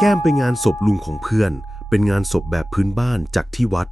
แก้มไปงานศพลุงของเพื่อน เป็นงานศพแบบพื้นบ้านจากที่วัด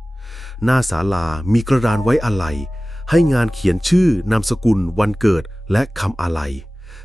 หน้าศาลามีกระดานไว้อาลัยให้งานเขียนชื่อนามสกุล วันเกิดและคำอาลัย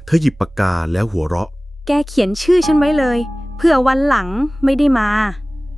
เธอหยิบปากกาแล้วหัวเราะ แกเขียนชื่อฉันไว้เลย เพื่อวันหลังไม่ได้มา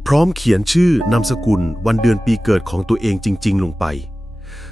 พร้อมเขียนชื่อนามสกุลวันเดือนปีเกิดของตัวเองจริง ๆ ลงไป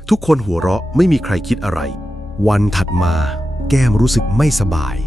ทุกคนหัวเราะไม่มีใครคิดอะไร วันถัดมา แก้มรู้สึกไม่สบาย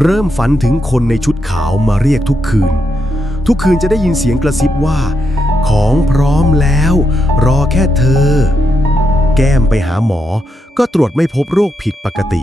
เริ่มฝันถึงคนในชุดขาวมาเรียกทุกคืน ทุกคืนจะได้ยินเสียงกระซิบว่า ของพร้อมแล้ว รอแค่เธอ แก้มไปหาหมอ ก็ตรวจไม่พบโรคผิดปกติ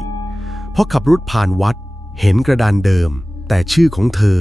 พอขับรถผ่านวัด เห็นกระดานเดิม แต่ชื่อของเธอ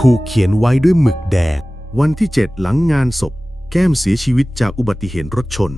ถูกเขียนไว้ด้วยหมึกแดงวันที่ 7 หลังงานศพ แก้มเสียชีวิตจากอุบัติเหตุรถชน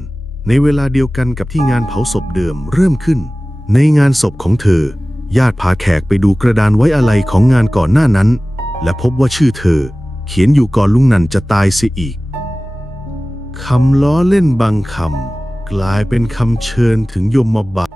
ในเวลาเดียวกันกับที่งานเผาศพเดิมเริ่มขึ้น ในงานศพของเธอ ญาติพาแขกไปดูกระดานไว้อะไรของงานก่อนหน้านั้น และพบว่าชื่อเธอ เขียนอยู่ก่อนลุงนันจะตายเสียอีกคำล้อเล่นบางคำกลายเป็นคำเชิญถึงยมบาล